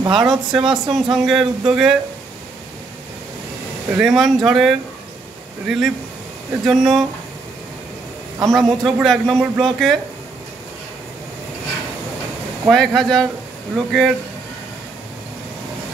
ভারত সেবাশ্রম সংঘের উদ্যোগে রেমান ঝড়ের রিলিফের জন্য আমরা মথুরাপুর এক নম্বর ব্লকে কয়েক হাজার লোকের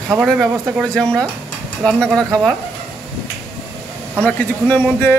খাবারের ব্যবস্থা করেছি আমরা রান্না করা খাবার। আমরা কিছুক্ষণের মধ্যে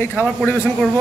এই খাবার পরিবেশন করব।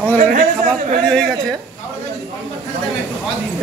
আমাদের খাবার তৈরি হয়ে গেছে।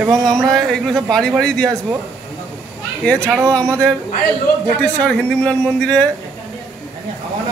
এবং আমরা এইগুলো সব বাড়ি বাড়ি দিয়ে আসব। এছাড়াও আমাদের বটিশ্বর হিন্দু মিলন মন্দিরে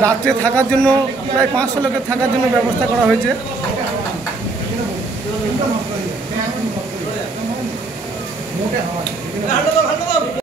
রাত্রে থাকার জন্য প্রায় পাঁচশো লোকের থাকার জন্য ব্যবস্থা করা হয়েছে।